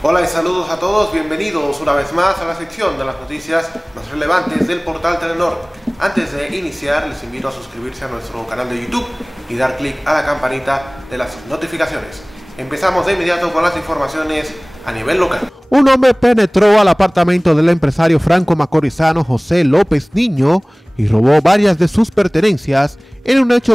Hola y saludos a todos, bienvenidos una vez más a la sección de las noticias más relevantes del portal Telenor. Antes de iniciar, les invito a suscribirse a nuestro canal de YouTube y dar clic a la campanita de las notificaciones. Empezamos de inmediato con las informaciones a nivel local. Un hombre penetró al apartamento del empresario franco macorizano José López Niño y robó varias de sus pertenencias en un hecho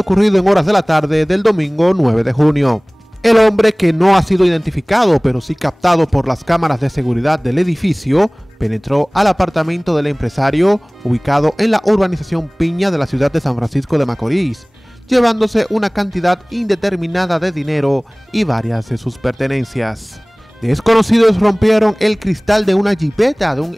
ocurrido en horas de la tarde del domingo 9 de junio. El hombre, que no ha sido identificado pero sí captado por las cámaras de seguridad del edificio, penetró al apartamento del empresario ubicado en la urbanización Piña de la ciudad de San Francisco de Macorís, llevándose una cantidad indeterminada de dinero y varias de sus pertenencias. Desconocidos rompieron el cristal de una jipeta de un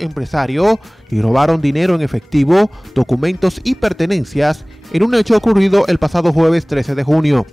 empresario y robaron dinero en efectivo, documentos y pertenencias en un hecho ocurrido el pasado jueves 13 de junio.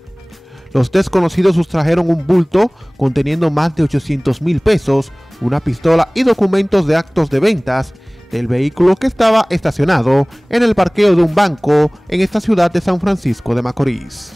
Los desconocidos sustrajeron un bulto conteniendo más de 800 mil pesos, una pistola y documentos de actos de ventas del vehículo que estaba estacionado en el parqueo de un banco en esta ciudad de San Francisco de Macorís.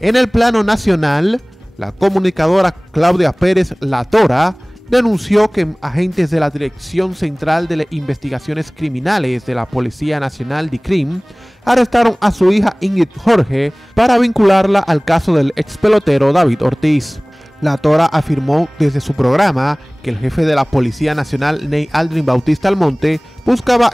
En el plano nacional, la comunicadora Claudia Pérez Latora denunció que agentes de la Dirección Central de Investigaciones Criminales de la Policía Nacional de CRIM arrestaron a su hija Ingrid Jorge para vincularla al caso del ex pelotero David Ortiz. La Tora afirmó desde su programa que el jefe de la Policía Nacional, Ney Aldrin Bautista Almonte, buscaba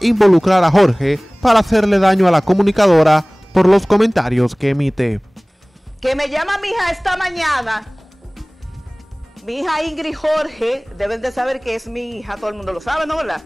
involucrar a Jorge para hacerle daño a la comunicadora por los comentarios que emite. Que me llama mi hija esta mañana. Mi hija Ingrid Jorge, deben de saber que es mi hija, todo el mundo lo sabe, ¿no verdad?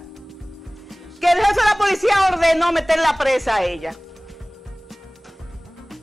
Que el jefe de la policía ordenó meter la presa a ella.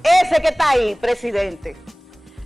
Ese que está ahí, presidente.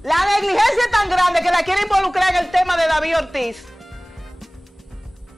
La negligencia es tan grande que la quiere involucrar en el tema de David Ortiz.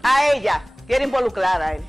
A ella, quiere involucrar a él.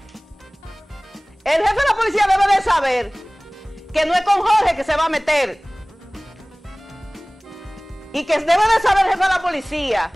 El jefe de la policía debe de saber que no es con Jorge que se va a meter. Y que debe de saber el de la policía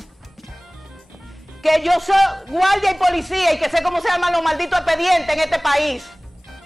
que yo soy guardia y policía y que sé cómo se llaman los malditos expedientes en este país.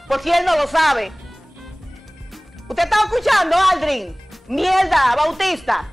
Por si él no lo sabe. ¿Usted está escuchando, Aldrin? Mierda, Bautista.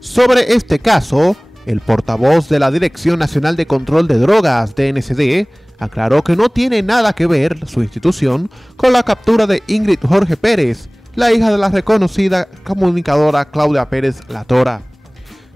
Sobre este caso, el portavoz de la Dirección Nacional de Control de Drogas, DNCD, aclaró que no tiene nada que ver su institución con la captura de Ingrid Jorge Pérez, la hija de la reconocida comunicadora Claudia Pérez Latora.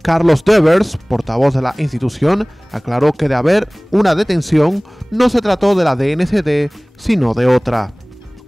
Carlos Devers, portavoz de la institución, aclaró que de haber una detención no se trató de la DNCD, sino de otra.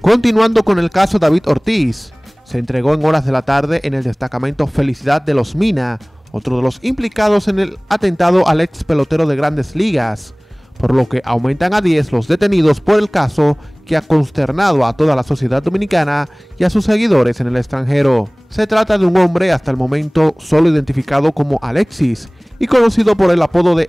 Continuando con el caso David Ortiz, se entregó en horas de la tarde en el destacamento Felicidad de los Mina, otro de los implicados en el atentado al ex pelotero de grandes ligas, por lo que aumentan a 10 los detenidos por el caso que ha consternado a toda la sociedad dominicana y a sus seguidores en el extranjero. Se trata de un hombre hasta el momento solo identificado como Alexis y conocido por el apodo de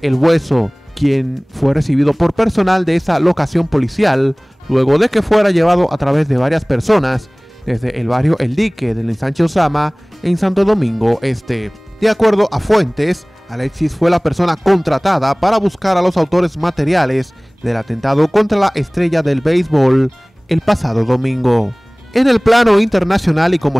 El Hueso, quien fue recibido por personal de esa locación policial luego de que fuera llevado a través de varias personas desde el barrio El Dique del ensanche Osama en Santo Domingo Este. De acuerdo a fuentes, Alexis fue la persona contratada para buscar a los autores materiales del atentado contra la estrella del béisbol el pasado domingo. En el plano internacional y como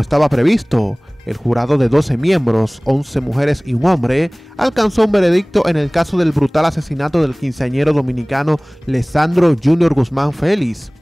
estaba previsto, el jurado de 12 miembros, 11 mujeres y un hombre, alcanzó un veredicto en el caso del brutal asesinato del quinceañero dominicano Lesandro Junior Guzmán Félix,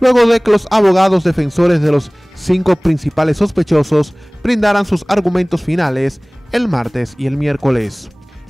luego de que los abogados defensores de los cinco principales sospechosos brindaran sus argumentos finales el martes y el miércoles.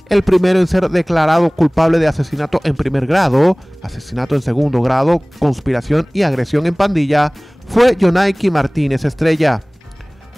El primero en ser declarado culpable de asesinato en primer grado, asesinato en segundo grado, conspiración y agresión en pandilla fue Yonaiki Martínez Estrella.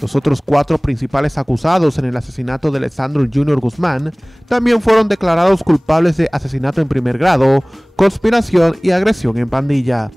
Los otros cuatro principales acusados en el asesinato de Alessandro Junior Guzmán también fueron declarados culpables de asesinato en primer grado, conspiración y agresión en pandilla.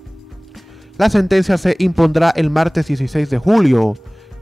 La sentencia se impondrá el martes 16 de julio.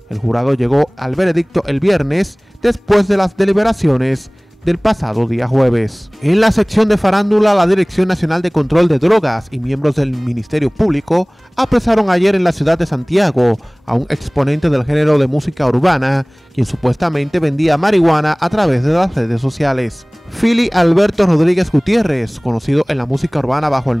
El jurado llegó al veredicto el viernes después de las deliberaciones del pasado día jueves. En la sección de farándula, la Dirección Nacional de Control de Drogas y miembros del Ministerio Público apresaron ayer en la ciudad de Santiago a un exponente del género de música urbana, quien supuestamente vendía marihuana a través de las redes sociales. Philly Alberto Rodríguez Gutiérrez, conocido en la música urbana bajo el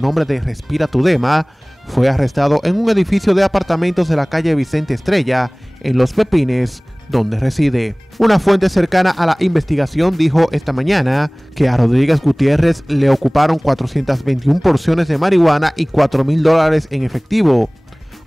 nombre de Respira tu Dema, fue arrestado en un edificio de apartamentos de la calle Vicente Estrella, en Los Pepines, donde reside. Una fuente cercana a la investigación dijo esta mañana que a Rodríguez Gutiérrez le ocuparon 421 porciones de marihuana y 4 mil dólares en efectivo,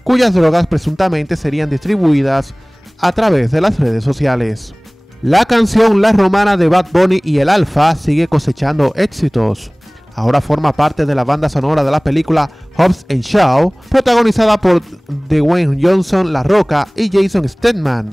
cuyas drogas presuntamente serían distribuidas a través de las redes sociales. La canción La Romana de Bad Bunny y el Alfa sigue cosechando éxitos. Ahora forma parte de la banda sonora de la película Hobbs and Shaw, protagonizada por Dwayne Johnson, La Roca y Jason Statham,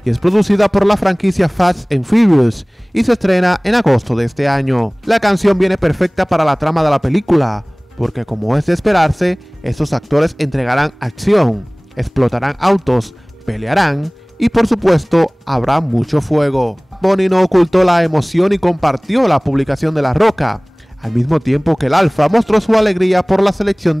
y es producida por la franquicia Fast and Furious y se estrena en agosto de este año. La canción viene perfecta para la trama de la película, porque como es de esperarse, estos actores entregarán acción, explotarán autos, pelearán y por supuesto habrá mucho fuego. Bonnie no ocultó la emoción y compartió la publicación de La Roca, al mismo tiempo que el Alfa mostró su alegría por la selección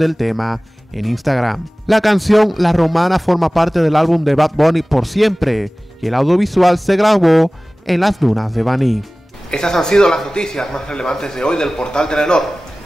del tema en Instagram. La canción La Romana forma parte del álbum de Bad Bunny por siempre y el audiovisual se grabó en las dunas de Bani. Estas han sido las noticias más relevantes de hoy del portal Telenor.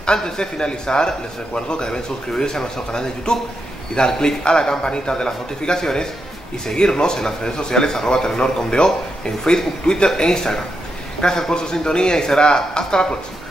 Antes de finalizar, les recuerdo que deben suscribirse a nuestro canal de YouTube y dar clic a la campanita de las notificaciones y seguirnos en las redes sociales arroba Telenor en Facebook, Twitter e Instagram. Gracias por su sintonía y será hasta la próxima.